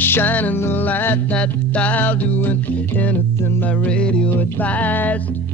shining the light that dial doing anything my radio advised.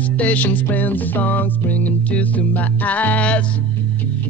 Stations playing songs, bringing tears to my eyes.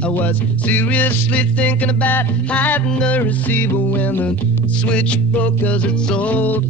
I was seriously thinking about hiding the receiver when the switch broke cause it's old.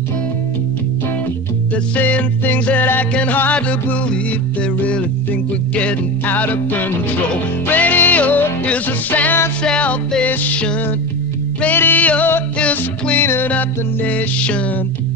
They're saying things that I can hardly believe. They really think we're getting out of control. Radio is a sound salvation. Radio is cleaning up the nation.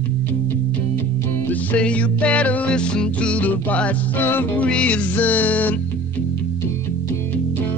Say you better listen to the voice of reason.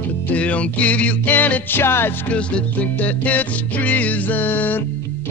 But they don't give you any choice cause they think that it's treason.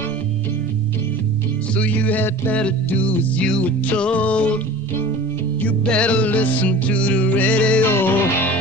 So you had better do as you were told. You better listen to the radio.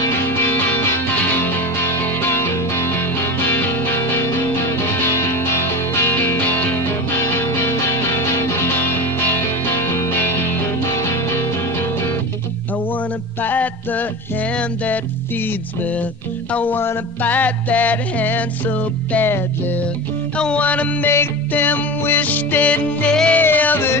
Bite the hand that feeds me. I wanna bite that hand so badly. I wanna make them wish they'd never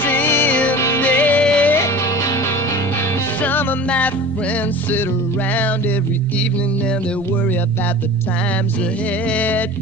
seen me. Some of my friends sit around every evening and they worry about the times ahead.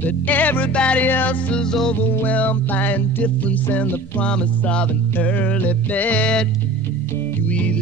But everybody else is overwhelmed by indifference and the promise of an early bed.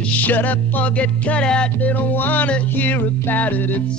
Shut up or get cut out. They don't want to hear about it. It's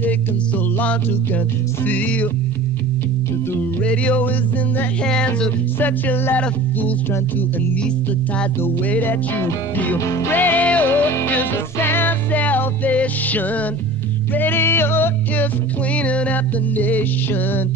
taken so long to conceal. The radio is in the hands of such a lot of fools trying to anesthetize the way that you feel. Radio is the sound salvation. Radio is cleaning up the nation.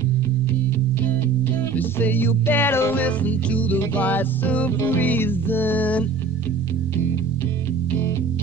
They say you better listen to the voice of reason.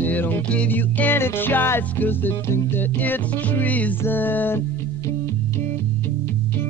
They don't give you any choice cause they think that it's treason.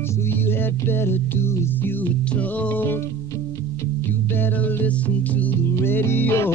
So you had better do as you were told. You better listen to the radio.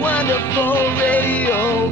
Wonderful radio.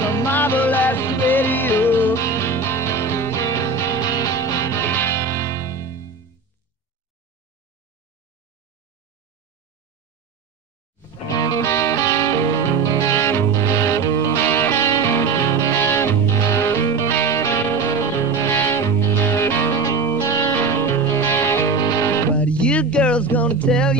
The marvelous radio.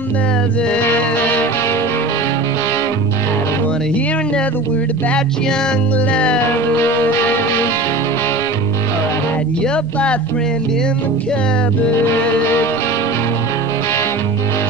Mother? I don't wanna hear another word about young love. Or hiding your boyfriend in the cupboard.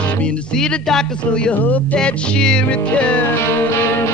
She's been to see the doctor, so you hope that she recovers.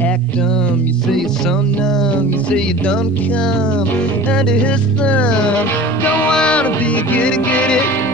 Act dumb, you say you're so numb, you say you don't come under his thumb. Don't wanna be goody goody.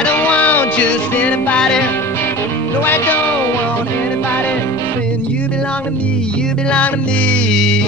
I don't want just anybody. No, I don't want anybody saying you belong to me, you belong to me.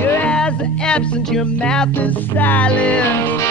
Your eyes are absent, your mouth is silent.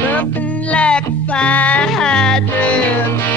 Something like a fire hydrant.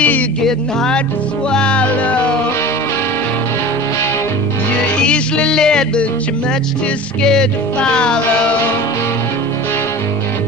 You're getting hard to swallow. You're easily led, but you're much too scared to follow.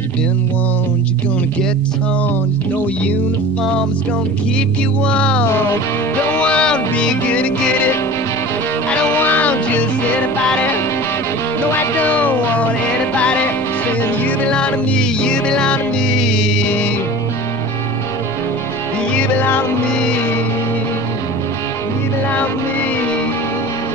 You've been warned, you're gonna get torn. There's no uniform that's gonna keep you warm. Don't want to be goody goody. I don't want just anybody. No, I don't You love me.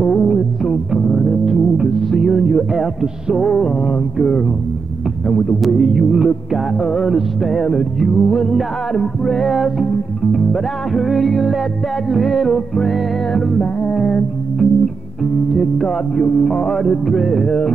Oh, it's so funny to be seeing you after so long, girl. And with the way you look, I understand that you were not impressed. But I heard you let that little friend of mine take off your part address.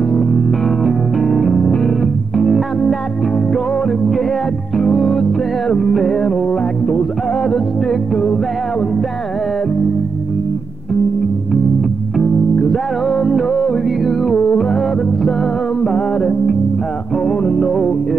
I'm not gonna get too sentimental like those other sticker valentines.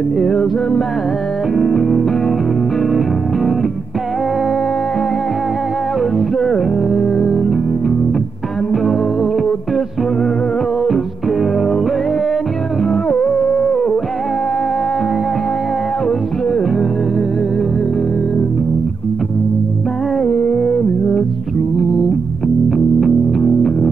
It isn't mine.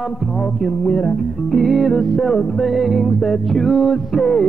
From talking when I hear the silly things that you say.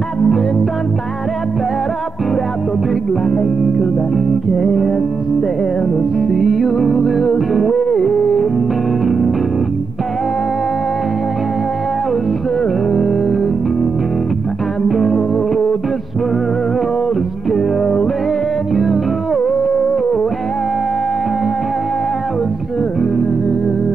I think somebody better put out the big light Cause I can't stand to see you this way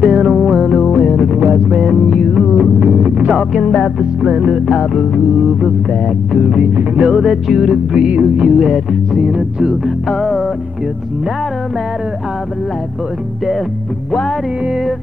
been a wonder when it was brand new. Talking about the splendor of a Hoover factory. Know that you'd agree if you had seen it too. Oh, it's not a matter of a life or death, but what is?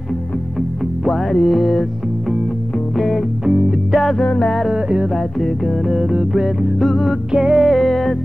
What is? It doesn't matter if I take another breath. Who cares?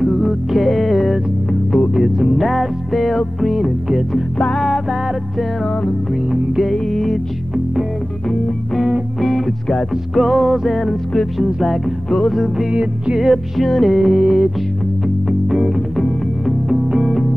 Who cares? Oh, it's a nice pale green. It gets five out of ten on the green gauge. It's got scrolls and inscriptions like those of the Egyptian age.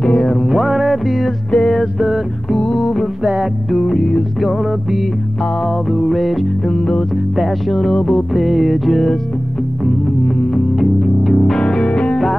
And one of these days the Hoover factory is gonna be all the rage in those fashionable pages.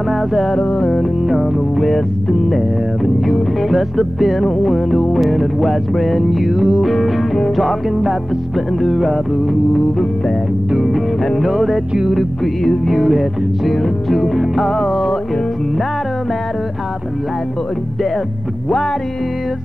Miles out of London on the Western Avenue. Must have been a wonder when it was brand new. Talking about the splendor of the Hoover factory. I know that you'd agree if you had seen it too. Oh, it's not a matter of life or death, but what is?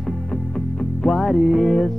What is?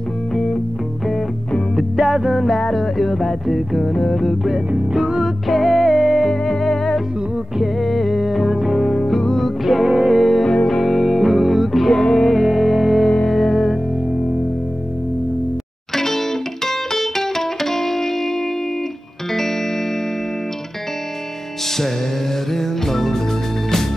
It doesn't matter if I take another breath. Who cares? Who cares? Who cares? Who cares?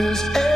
is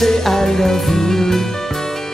say I love you,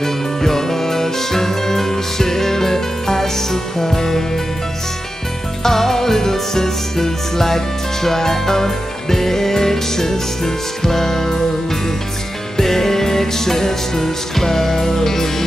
then you're sincere, I suppose. All little sisters like to try on big sisters' clothes, big sisters' clothes.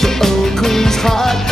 The old queen's heart.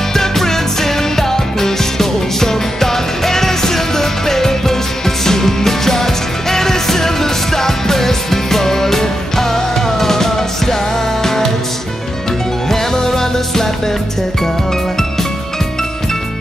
flap and tickle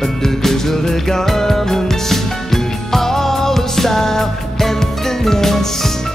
Under grizzled garments All the style and finesse.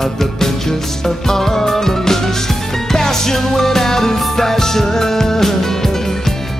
Of the bunches of armaments. Compassion went out of fashion.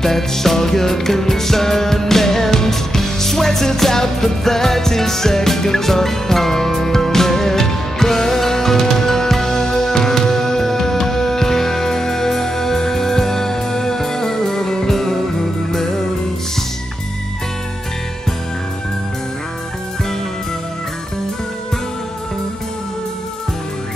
That's all your concern meant Sweat it out for 30 seconds on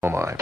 Oh my.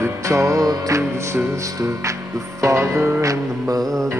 They talk to the sister, the father and the mother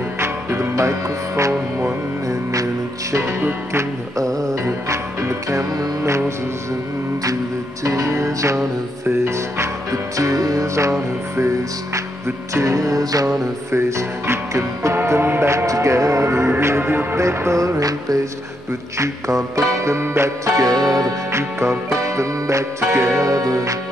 With a microphone in one hand and a checkbook in the other And the camera noses into the tears on her face tears on her face, the tears on her face You can put them back together with your paper and paste But you can't put them back together, you can't put them back together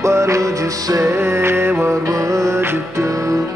what would you say? What would you do?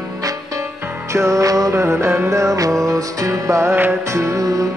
Children and animals two by two.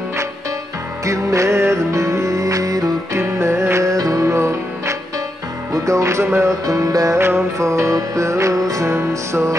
Give me the needle, We're going to melt them down for pills and soap.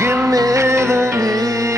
Give me the needle,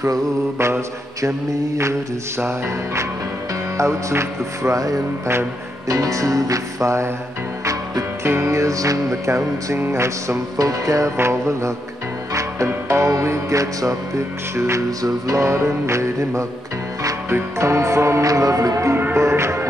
crowbars, me your desire out of the frying pan into the fire. The king is in the counting house, some folk have all the luck. And all we get are pictures of Lord and Lady Muck. They come from lovely people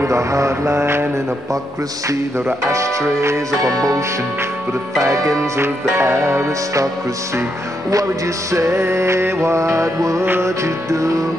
with a hard line and hypocrisy. There are ashtrays of emotion for the fagins of the aristocracy. What would you say? What would you do?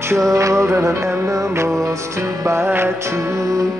Children and animals two by two.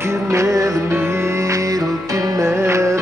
Give me the needle, give me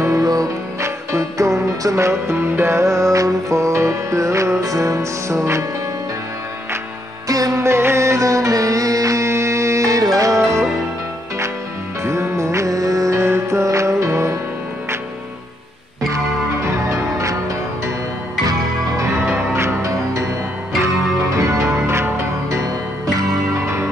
the rope. We're going to melt them down for bills and soap.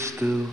Still.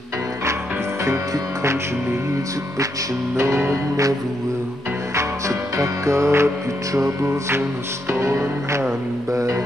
You think your country needs it, but you know it never will. So pack up your troubles in a stolen handbag.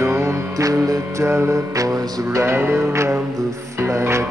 Don't dilly-dally, boys, rally around the flag.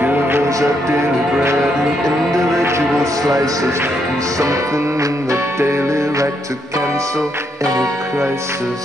Give us our daily bread in individual slices and something in the daily right to cancel any crisis.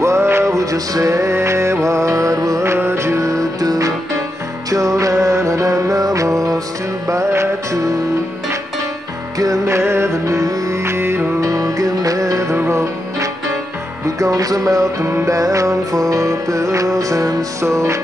What would you say? What would you? Children and animals two by two. Give me the needle, give me the rope. We're going to melt them down for pills and soap.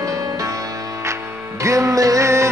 Give me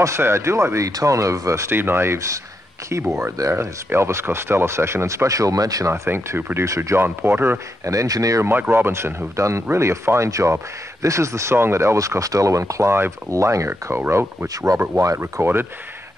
Must say, I do like the tone of uh, Steve Nieve's keyboard there. His Elvis Costello session. And special mention, I think, to producer John Porter and engineer Mike Robinson, who've done really a fine job. This is the song that Elvis Costello and Clive Langer co wrote, which Robert Wyatt recorded.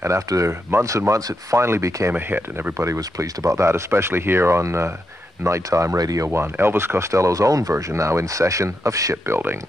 And after months and months, it finally became a hit, and everybody was pleased about that, especially here on uh, Nighttime Radio 1. Elvis Costello's own version now in session of Shipbuilding.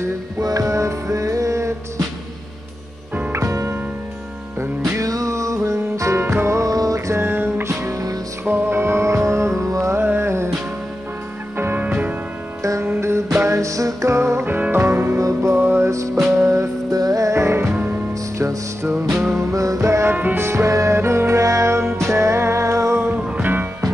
it worth it?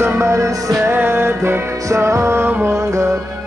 Somebody said that someone got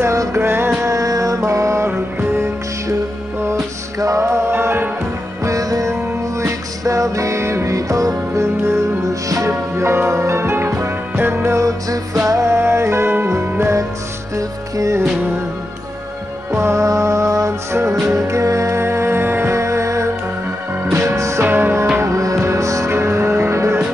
telegram or a picture postcard. Within weeks they'll be reopened in the shipyard.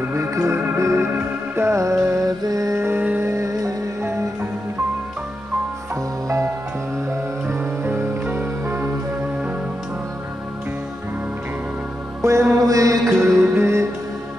My hair is still curly and my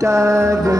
eyes are still blue.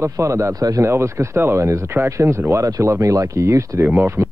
lot of fun at that session. Elvis Costello and his attractions, and why don't you love me like you used to do? More from.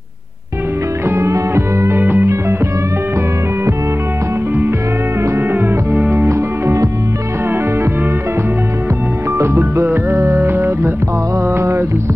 Up above me are the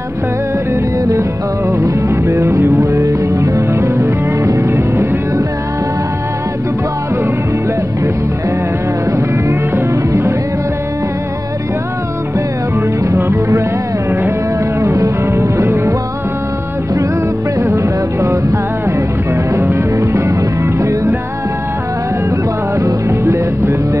been there.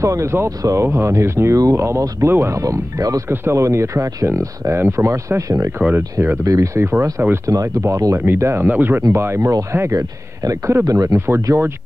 song is also on his new Almost Blue album, Elvis Costello and the Attractions. And from our session recorded here at the BBC for us, that was Tonight the Bottle Let Me Down. That was written by Merle Haggard, and it could have been written for George.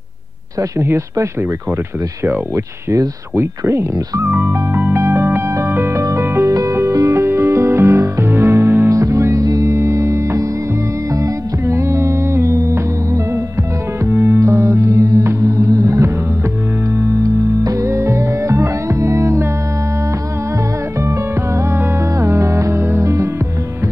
Session he especially recorded for this show, which is Sweet Dreams.